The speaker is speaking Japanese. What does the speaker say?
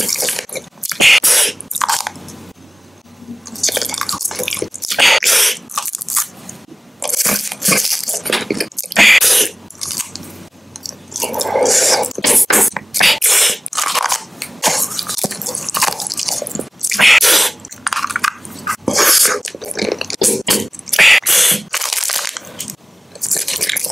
えっ?